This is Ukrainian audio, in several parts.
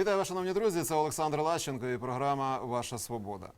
Вітаю, вас, шановні друзі. Це Олександр Лащенко і програма Ваша Свобода.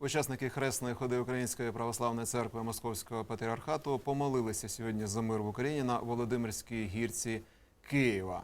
Учасники хресної ходи Української православної церкви Московського патріархату помолилися сьогодні за мир в Україні на Володимирській гірці Києва.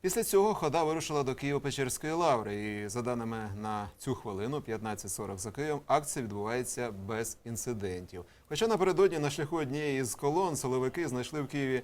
Після цього хода вирушила до Києво-Печерської лаври. І за даними на цю хвилину, 15.40 за Києвом, акція відбувається без інцидентів. Хоча напередодні на шляху однієї з колон силовики знайшли в Києві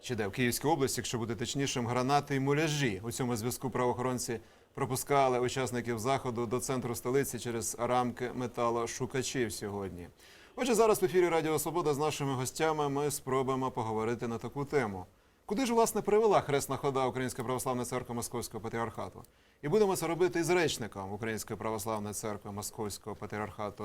чи де в Київській області, якщо бути точнішим, гранати і муляжі. У цьому зв'язку правоохоронці пропускали учасників заходу до центру столиці через рамки металошукачів сьогодні. Отже, зараз в ефірі Радіо Свобода з нашими гостями ми спробуємо поговорити на таку тему. Куди ж власне привела хресна хода Української православної церкви Московського патріархату? І будемо це робити із речником Української православної церкви Московського патріархату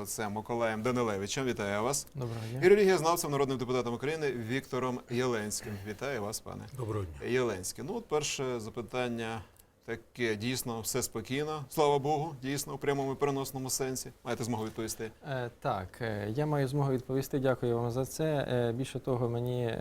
отцем Миколаєм Данилевичем. Вітаю вас. Доброго І дня. релігієзнавцем, народним депутатом України Віктором Єленським. Вітаю вас, пане Доброго дня. Єленський. Ну, от перше запитання таке дійсно все спокійно. Слава Богу, дійсно, у прямому і переносному сенсі. Маєте змогу відповісти. Е, так, е, я маю змогу відповісти. Дякую вам за це. Е, більше того, мені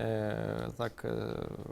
так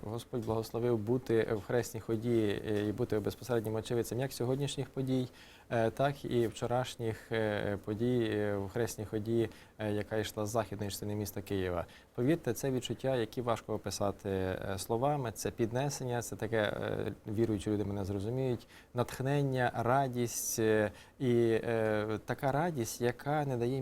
Господь благословив бути в хресній ході і бути безпосереднім очевидцем як сьогоднішніх подій, так і вчорашніх е, подій е, в хресній ході, е, яка йшла з західної частини міста Києва. Повірте, це відчуття, які важко описати е, словами. Це піднесення, це таке е, віруючі люди мене зрозуміють. Натхнення, радість е, і е, така радість, яка не дає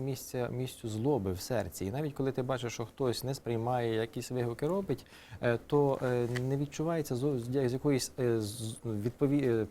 місця місцю злоби в серці. І навіть коли ти бачиш, що хтось не сприймає якісь вигуки робить, е, то е, не відчувається з з якоїсь е, з- відпові...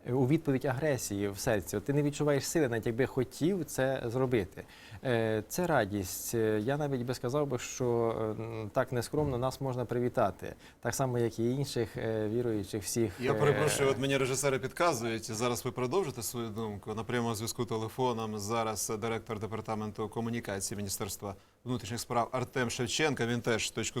е, у відповідь агресії в серці. От Ти не відчуваєш сили, навіть якби хотів це зробити. Е, Це радість. Е, Я навіть би сказав би, що так нескромно нас можна привітати, так само, як і інших віруючих всіх. Я перепрошую, от мені режисери підказують. Зараз ви продовжите свою думку на прямому зв'язку телефоном. Зараз директор департаменту комунікації Міністерства внутрішніх справ Артем Шевченка. Він теж з точки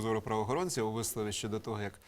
зору правоохоронців висловив ще до того, як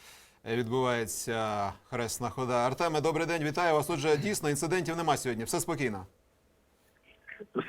відбувається хресна хода. Артеме, добрий день, вітаю вас. Отже, дійсно інцидентів нема сьогодні. Все спокійно.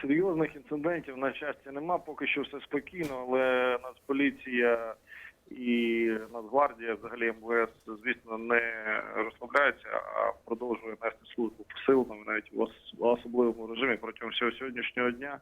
Серйозних інцидентів на щастя нема, поки що все спокійно, але Нацполіція і Нацгвардія, взагалі МВС, звісно, не розслабляються, а продовжує нести службу посиленою навіть в особливому режимі протягом всього сьогоднішнього дня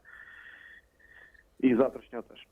і завтрашнього теж.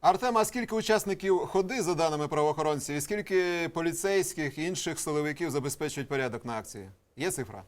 Артем, а скільки учасників ходи за даними правоохоронців, і скільки поліцейських і інших силовиків забезпечують порядок на акції? Є цифра?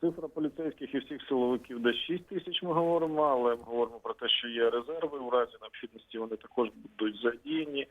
Цифра поліцейських і всіх силовиків десь 6 тисяч ми говоримо, але ми говоримо про те, що є резерви. У разі необхідності вони також будуть задіяні.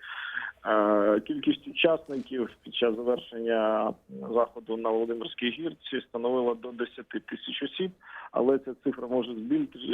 Е, Кількість учасників під час завершення заходу на Володимирській гірці становила до 10 тисяч осіб, але ця цифра може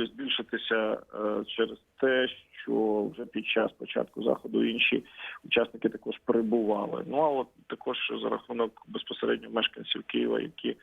збільшитися е, через те, що вже під час початку заходу інші учасники також прибували. Ну а от також за рахунок безпосередньо мешканців Києва, які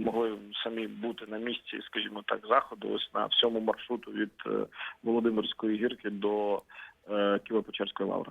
могли самі бути на місці, скажімо так, заходу, ось на всьому маршруту від е, Володимирської гірки до е, Києво-Печерської лаври.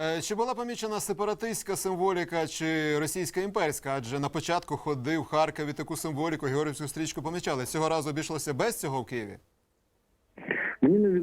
Е, Чи була помічена сепаратистська символіка чи російська імперська? Адже на початку ходи в Харкові таку символіку Георгіївську стрічку помічали. Цього разу обійшлося без цього в Києві.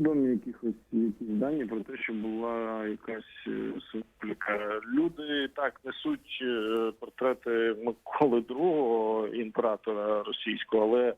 Мені невідомі якихось якісь дані про те, що була якась е, символіка. Люди так несуть е, портрети Миколи II, імператора російського, але е,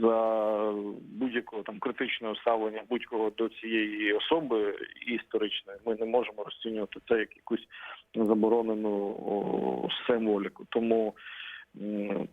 за будь-якого там критичного ставлення будь-кого до цієї особи історичної ми не можемо розцінювати це як якусь заборонену символіку. Тому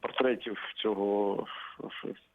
портретів цього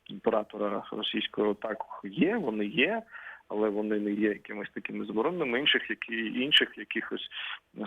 імператора російського так є, вони є, але вони не є якимись такими забороненими. Інших, які інших якихось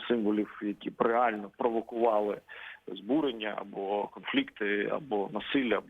символів, які б реально провокували збурення або конфлікти, або насилля, або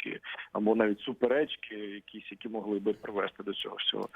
сутички, або навіть суперечки, якісь, які могли би привести до цього всього.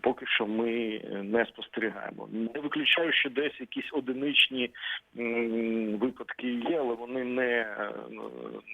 Поки що ми е, не спостерігаємо. Не виключаю, що десь якісь одиничні випадки є, але вони не, е,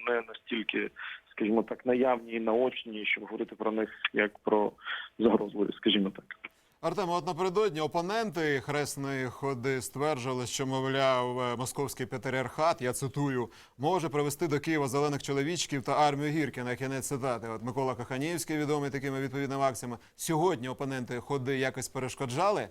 не настільки, скажімо так, наявні і наочні, щоб говорити про них як про загрозливі, скажімо так. Артем, от напередодні опоненти хресної ходи стверджували, що мовляв е, московський патріархат, я цитую, може привести до Києва зелених чоловічків та армію гірки на кінець цитати. От Микола Коханівський відомий такими відповідними акціями. Сьогодні опоненти ходи якось перешкоджали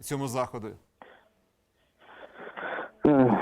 цьому заходу. Е,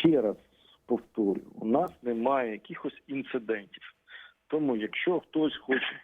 Ще раз повторю, у нас немає якихось інцидентів. Тому, якщо хтось хоче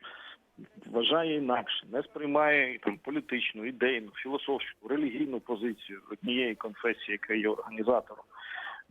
вважає інакше, не сприймає там політичну, ідейну, філософську, релігійну позицію однієї конфесії, яка є організатором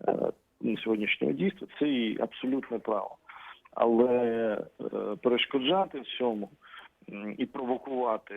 е, сьогоднішнього дійства, це її абсолютне право. Але е, перешкоджати в цьому м, і провокувати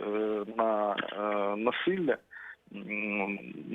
е, на е, насилля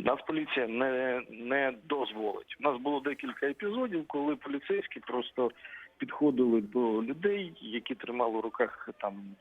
нас поліція не, не дозволить. У нас було декілька епізодів, коли поліцейські просто підходили до людей, які тримали в руках там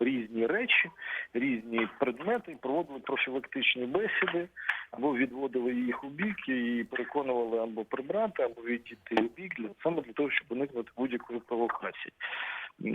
різні речі, різні предмети, проводили профілактичні бесіди, або відводили їх у бік і переконували або прибрати, або відійти у бік для саме для того, щоб уникнути будь-якої провокації.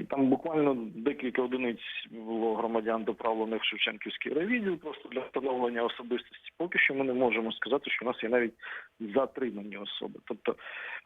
Там буквально декілька одиниць було громадян доправлених в Шевченківський райвідділ просто для встановлення особистості. Поки що ми не можемо сказати, що в нас є навіть затримані особи. Тобто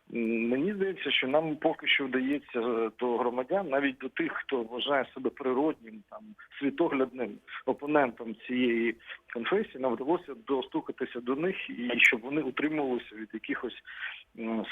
мені здається, що нам поки що вдається е, до громадян, навіть до тих, хто вважає себе природнім, там світоглядним опонентом цієї конфесії, нам вдалося достукатися до них і щоб вони утримувалися від якихось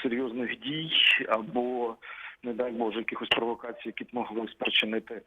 серйозних дій або, не дай Боже, якихось провокацій, які б могли спричинити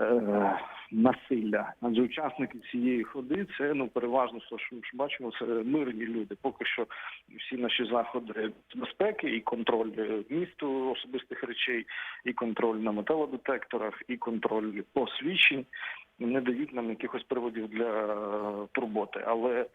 е, насилля. Адже учасники цієї ходи це ну переважно все, що ми бачимо, це мирні люди. Поки що всі наші заходи безпеки і контроль вмісту особистих речей, і контроль на металодетекторах, і контроль посвідчень не дають нам якихось приводів для е, турботи. Але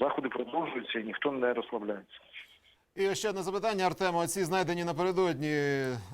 заходи продовжуються і ніхто не розслабляється. І ще одне запитання, Артемо. Оці знайдені напередодні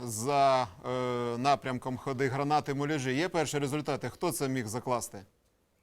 за е, напрямком ходи гранати муляжі. Є перші результати? Хто це міг закласти?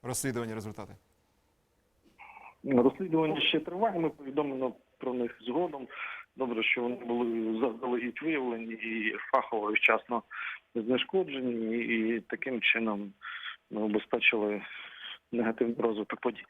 Розслідувані результати. Розслідування ще триває. Ми повідомимо про них згодом. Добре, що вони були заздалегідь виявлені і фахово і вчасно знешкоджені, і таким чином ми обезпечили негативний розвиток подій.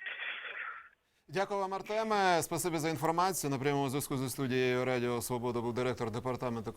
Дякую вам, Артеме. Спасибі за інформацію. На прямому зв'язку зі студією Радіо Свобода був директор департаменту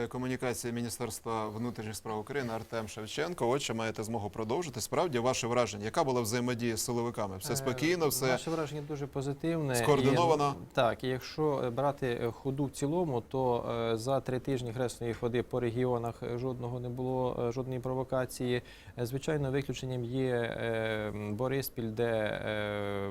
е, комунікації Міністерства внутрішніх справ України Артем Шевченко. Отже, маєте змогу продовжити. Справді, ваше враження, яка була взаємодія з силовиками? Все Е, спокійно, все Наше враження дуже позитивне. скоординовано? І, так, і якщо е, брати ходу в цілому, то за три тижні хресної ходи по регіонах жодного не було, жодної провокації. Звичайно, виключенням є Бориспіль, де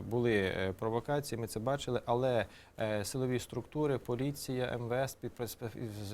були провокації, ми це бачили, але силові структури, поліція, МВС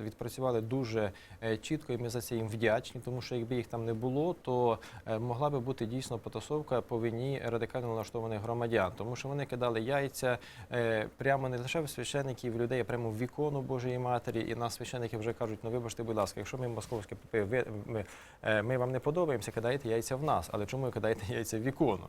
відпрацювали дуже е, чітко, і ми за це їм вдячні, тому що якби їх там не було, то е, могла би бути дійсно потасовка по вині радикально налаштованих громадян, тому що вони кидали яйця е, прямо не лише в священиків, людей, а прямо в вікону Божої Матері. І нас священики вже кажуть: ну вибачте, будь ласка, якщо ми московське ПП, ви, ми, е, ми вам не подобаємося, кидаєте яйця в нас. Але чому ви кидаєте яйця в вікону?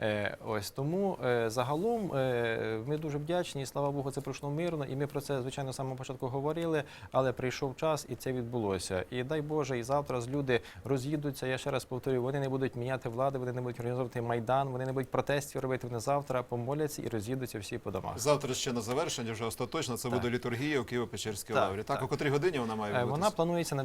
Е, ось тому е, загалом е, ми дуже вдячні, і слава Богу, це пройшло мирно. І ми про це, звичайно, з самого початку говорили, але прийшов час і це відбулося. І дай Боже, і завтра люди роз'їдуться. Я ще раз повторюю, вони не будуть міняти влади, вони не будуть організовувати майдан, вони не будуть протестів робити. Вони завтра помоляться і роз'їдуться всі по домах. Завтра ще на завершення, вже остаточно. Це Так. буде літургія у Києво-Печерській лаврі. Так, так. у котрій годині вона має Е, відбутися? Вона планується на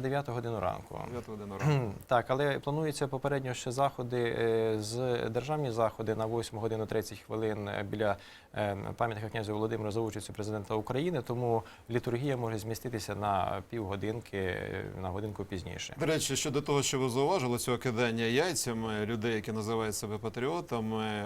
9 годину ранку. 9 годину ранку. Так, але планується попередньо ще заходи е, з державні заходи на 8 годину 30 хвилин е, біля е, пам'ятника князя Володимира за участю президента України. Тому літургія може зміститися на півгодинки, на годинку пізніше. До речі, щодо того, що ви зауважили, цього кидання яйцями людей, які називають себе патріотами,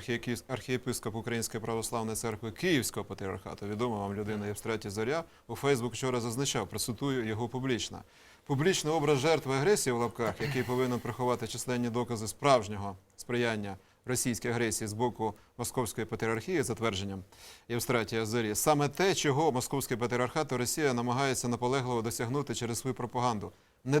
архієпископ Української православної церкви Київського патріархату, відома вам людина Євстратій Зоря, у Фейсбук вчора зазначав, процитую його публічно. Публічний образ жертви агресії в лапках, який повинен приховати численні докази справжнього сприяння російській агресії з боку Московської патріархії, за твердженням Євстратія Зорі, саме те, чого Московський патріархат та Росія намагається наполегливо досягнути через свою пропаганду. Не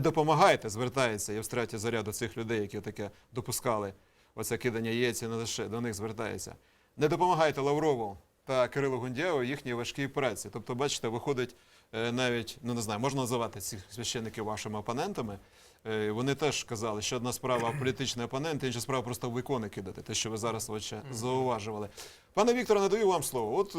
допомагайте, звертається Євстратія Зоря до цих людей, які таке допускали. Оце кидання яєць і не лише до них звертається. Не допомагайте Лаврову та Кирилу Гундяєву їхній важкій праці. Тобто, бачите, виходить е, навіть, ну не знаю, можна називати цих священників вашими опонентами. Е, Вони теж казали, що одна справа політичний опонент, інша справа просто в ікони кидати, те, що ви зараз оче зауважували. Пане Вікторе, надаю вам слово. От е,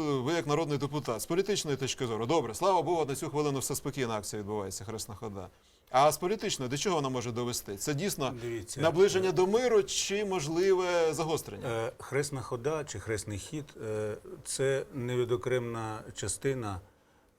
ви як народний депутат з політичної точки зору. Добре, слава Богу, на цю хвилину все спокійно акція відбувається, хресна хода. А з політичної до чого вона може довести? Це дійсно Дивіться, наближення до миру чи можливе загострення? Е, Хресна хода чи хресний хід е, це невідокремна частина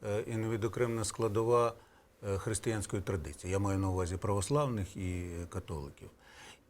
е, і невідокремна складова е, християнської традиції. Я маю на увазі православних і католиків.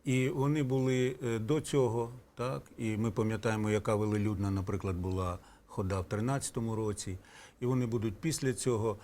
І вони були е, до цього, так, і ми пам'ятаємо, яка велелюдна, наприклад, була хода в 13-му році, і вони будуть після цього.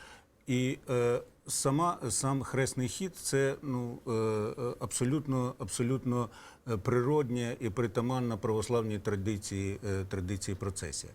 І е, сама сам хресний хід це ну е, е, абсолютно абсолютно е, природня і притаманна православній традиції е, традиції процесія.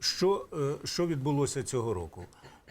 Що, е, що відбулося цього року?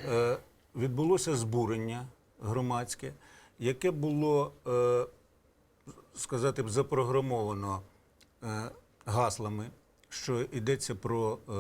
Е, відбулося збурення громадське, яке було е, сказати б, запрограмовано е, гаслами, що йдеться про е,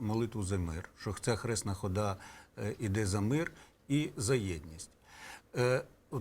молитву за мир, що ця хресна хода е, іде за мир і за єдність.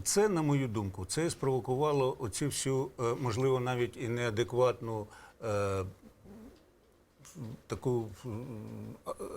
Це, на мою думку, це спровокувало оцю всю, можливо, навіть і неадекватну таку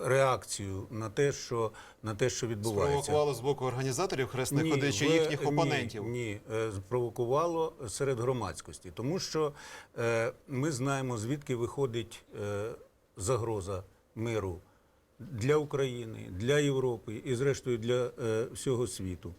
реакцію на те, що, на те, що відбувається. Спровокувало з боку організаторів хресної Ні, ходи чи їхніх опонентів? Ні, е, спровокувало серед громадськості, тому що е, ми знаємо, звідки виходить е, загроза миру для України, для Європи і, зрештою, для е, всього світу.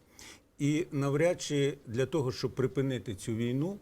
І навряд чи для того, щоб припинити цю війну,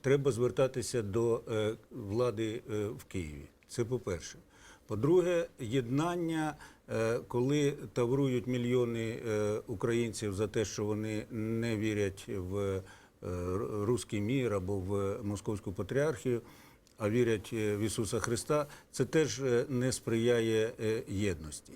треба звертатися до е, влади е, в Києві. Це по-перше. По-друге, єднання, е, коли таврують мільйони е, українців за те, що вони не вірять в е, руський мір або в московську патріархію, а вірять в Ісуса Христа, це теж не сприяє єдності.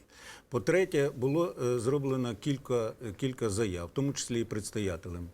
По-третє, було зроблено кілька, кілька заяв, в тому числі і предстоятелем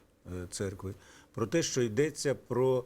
церкви, про те, що йдеться про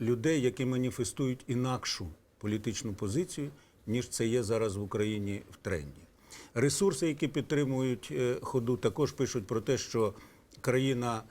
людей, які маніфестують інакшу політичну позицію, ніж це є зараз в Україні в тренді. Ресурси, які підтримують е, ходу, також пишуть про те, що країна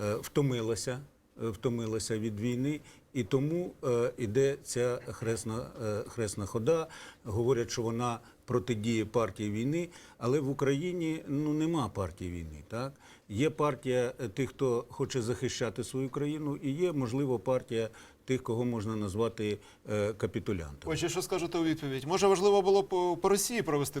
е, втомилася, е, втомилася від війни, і тому іде ця хресна, хресна хода. Говорять, що вона протидіє партії війни, але в Україні ну нема партії війни. Так є партія тих, хто хоче захищати свою країну, і є можливо партія тих, кого можна назвати е, капітулянтами. Отже, що скажете у відповідь? Може, важливо було по, по Росії провести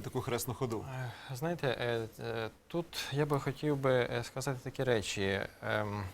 таку хресну ходу? Е, Знаєте, е, е, тут я би хотів би сказати такі речі. Ем,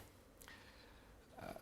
е,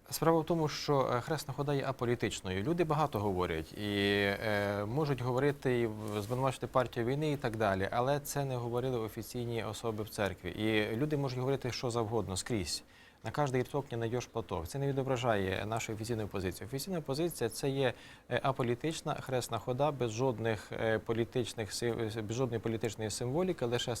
Справа в тому, що хресна хода є аполітичною. Люди багато говорять і е, можуть говорити і звинувачити партію війни і так далі, але це не говорили офіційні особи в церкві. І люди можуть говорити що завгодно скрізь. На кожний рядок не знайдеш платок. Це не відображає нашу офіційну позицію. Офіційна позиція це є е, аполітична хресна хода без жодних е, політичних сим- без жодної політичної символіки, лише з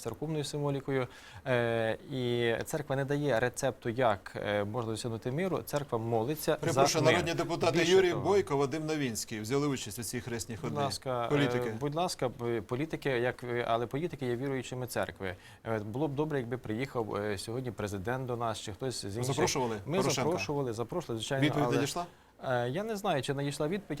церковною символікою. Е, І церква не дає рецепту, як е, можна досягнути миру. Церква молиться за мир. народні депутати Більше Юрій того. Бойко, Вадим Новінський взяли участь у цій хресній ході. Будь ласка, Політики. е, будь ласка, політики, як але політики є віруючими церкви. Е, Було б добре, якби приїхав е, сьогодні президент до нас чи хтось з інших. Запрошували Ми Порошенка? запрошували, запрошували, звичайно. Відповідь але... надійшла? Е, Я не знаю, чи надійшла відповідь,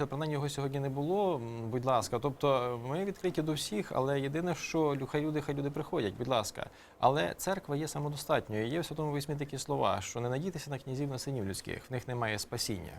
але принаймні його сьогодні не було. Будь ласка, тобто е, ми відкриті до всіх, але єдине, що хай люди, хай люди приходять, будь ласка. Але церква є самодостатньою. Є в Святому Вісьмі такі слова, що не надійтеся на князів на синів людських, в них немає спасіння.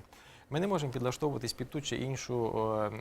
Ми не можемо підлаштовуватись під ту чи іншу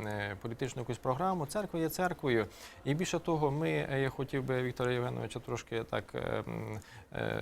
е, політичну якусь програму. Церква є церквою. І більше того, ми, я хотів би Віктора Євгеновича трошки так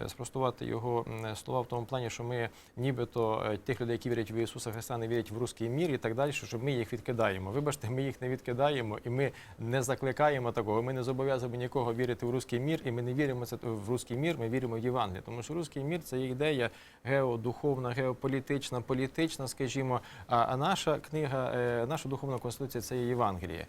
спростувати його слова в тому плані, що ми нібито е, тих людей, які вірять в Ісуса Христа, не вірять в руський мір і так далі, що ми їх відкидаємо. Вибачте, ми їх не відкидаємо і ми не закликаємо такого. Ми не зобов'язуємо нікого вірити в руський мір, і ми не віримо це в руський мір, ми віримо в Євангеліє. Тому що руський мір це ідея геодуховна, геополітична, політична, скажімо. А, наша книга, е, наша духовна конституція це є Євангеліє.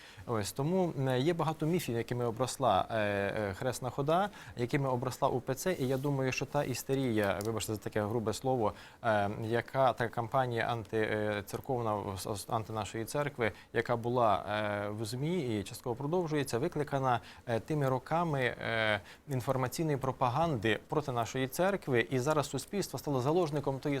Ось тому е, є багато міфів, якими обросла е, е, хресна хода, якими обросла УПЦ. І я думаю, що та істерія, вибачте за таке грубе слово, е, яка та кампанія антицерковна анти нашої церкви, яка була е, в ЗМІ і частково продовжується, викликана е, тими роками е, інформаційної пропаганди проти нашої церкви, і зараз суспільство стало заложником тої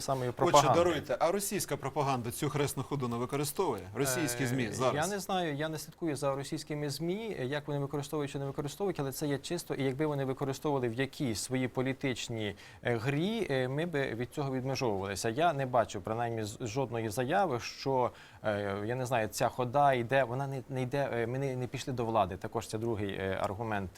самої пропаганди. Отже, даруйте, а російська пропаганда цю хресну ходу не використовує? Російські ЗМІ Е, зараз? Я не знаю, я не слідкую за російськими ЗМІ, як вони використовують чи не використовують, але це є чисто. І якби вони використовували в якійсь своїй політичній е, грі, е, ми би від цього відмежовувалися. Я не бачу принаймні жодної заяви, що е, я не знаю, ця хода йде. Вона не, не йде. Ми не, не пішли до влади. Також це другий аргумент,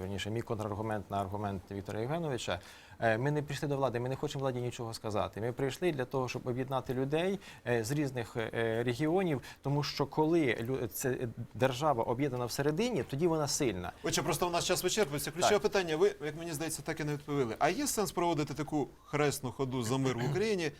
верніше, мій контраргумент на аргумент Віктора Євгеновича. Е, Ми не прийшли до влади, ми не хочемо владі нічого сказати. Ми прийшли для того, щоб об'єднати людей е, з різних е, регіонів, тому що коли це держава об'єднана всередині, тоді вона сильна. Отже, просто у нас час вичерпується. Ключове Так. питання. Ви, як мені здається, так і не відповіли. А є сенс проводити таку хресну ходу за мир в Україні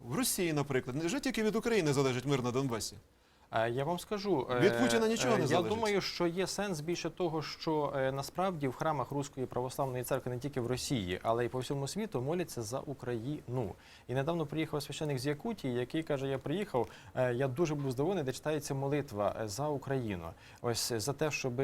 в Росії, наприклад? Невже тільки від України залежить мир на Донбасі? Е, Я вам скажу е, Від Путіна нічого е, не Я залежить. думаю, що є сенс більше того, що насправді в храмах Руської православної церкви не тільки в Росії, але й по всьому світу моляться за Україну. І недавно приїхав священик з Якутії, який каже: Я приїхав, я дуже був здивований, де читається молитва за Україну. Ось за те, щоб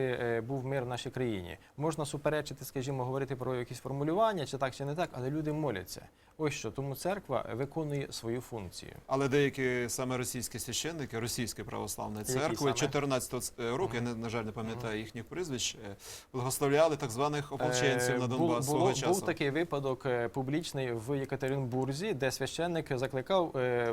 був мир в нашій країні. Можна суперечити, скажімо, говорити про якісь формулювання, чи так, чи не так, але люди моляться. Ось що тому церква виконує свою функцію. Але деякі саме російські священники, російської православної церкви, саме? 14 року, я не- на жаль не пам'ятаю їхніх прізвищ, е, благословляли так званих ополченців Е, на Донбас свого часу. Був такий випадок е, публічний в Єкатеринбурзі, де священник закликав, е,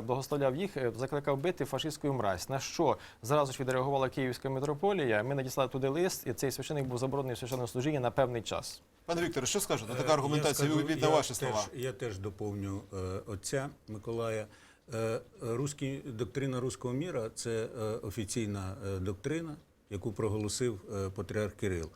благословляв їх, е, закликав бити фашистську мразь. На що зразу ж відреагувала Київська митрополія. Ми надіслали туди лист, і цей священник був заборонений в священному служінні на певний час. Пане Вікторе, що скажете? Е, Така аргументація скажу, відповідь на ваші теж- слова. Я теж доповню е, отця Миколая. Е, руський, доктрина руського міра це е, офіційна е, доктрина, яку проголосив патріарх Кирил.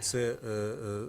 Це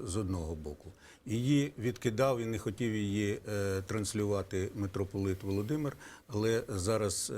з одного боку. Її відкидав і не хотів її транслювати митрополит Володимир, але зараз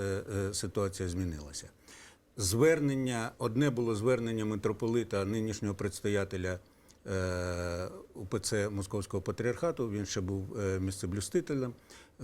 ситуація змінилася. Звернення, одне було звернення митрополита, нинішнього предстоятеля УПЦ Московського патріархату, він ще був місцеблюстителем,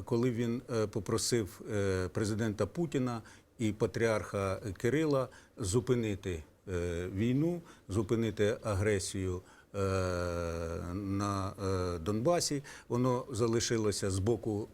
коли він е, попросив е, президента Путіна і патріарха Кирила зупинити е, війну, зупинити агресію на Донбасі. Воно залишилося з боку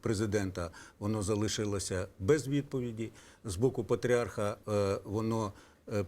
президента, воно залишилося без відповіді. З боку патріарха воно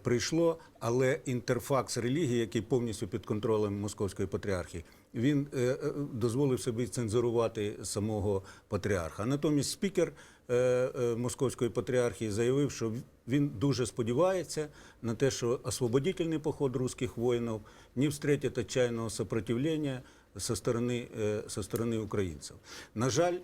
прийшло, але інтерфакс релігії, який повністю під контролем московської патріархії, він е, е, дозволив собі цензурувати самого патріарха. Натомість спікер е, е, московської патріархії заявив, що він дуже сподівається на те, що освободительний поход русських воїнів не встретить отчаянного сопротивлення со сторони, е, со сторони українців. На жаль, е,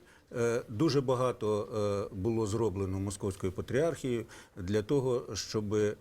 дуже багато е, було зроблено московською патріархією для того, щоб е,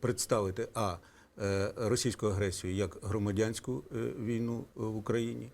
представити а е, російську агресію як громадянську е, війну в Україні.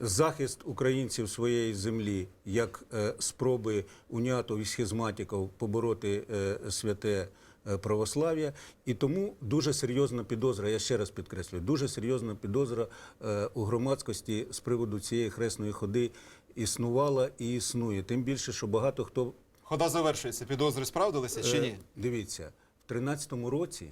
Захист українців своєї землі як е, спроби унятов і схизматиків побороти е, святе е, православ'я, і тому дуже серйозна підозра. Я ще раз підкреслюю, дуже серйозна підозра е, у громадськості з приводу цієї хресної ходи існувала і існує. Тим більше, що багато хто Хода завершується. Підозри справдилися чи ні? Е, Дивіться, в 13-му році,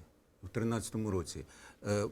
в 13-му році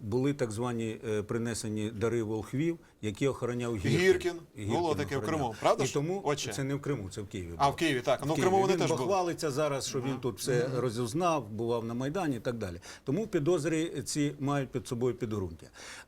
були так звані е, принесені дари волхвів, які охороняв Гіркін. Гіркін. Гіркін Було таке в. Криму, правда І тому отче? це не в Криму, це в Києві. А в Києві так. Ну в Криму вони він теж були. похвалиться зараз, що він тут все розізнав, бував на Майдані і так далі. Тому підозри ці мають під собою підґрунтя.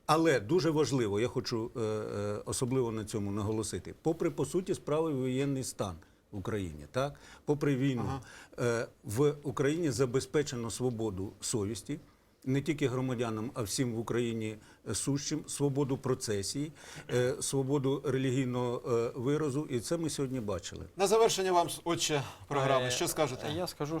Але дуже важливо, я хочу е, е, особливо на цьому наголосити, попри по суті справи воєнний стан в Україні, так, попри війну, е, в Україні забезпечено свободу совісті. Не тільки громадянам, а всім в Україні сущим свободу процесії, е, свободу релігійного е, виразу. І це ми сьогодні бачили. На завершення вам, отче, програми. Е, Що скажете? Я скажу,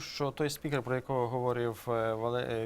що той спікер, про якого говорив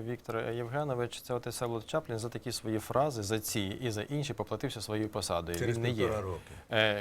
Віктор Євгенович, це отець Всеволод Чаплін за такі свої фрази, за ці і за інші поплатився своєю посадою. Через Він не є. роки.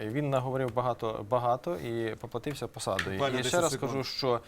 Він наговорив багато багато і поплатився посадою. Буквально і ще раз секунд. скажу, що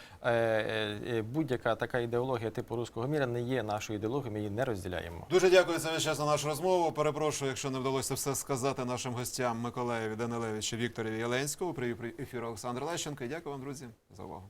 будь-яка така ідеологія типу руського міра не є нашою ідеологією, ми її не розділяємо. Дуже дякую за весь час за нашу розмову. Перепрошую, якщо не вдалося все сказати нашим гостям Миколаєві Данилевичу Вікторові Єленському при ефіру Олександр Лещенко. Дякую вам, друзі, за увагу.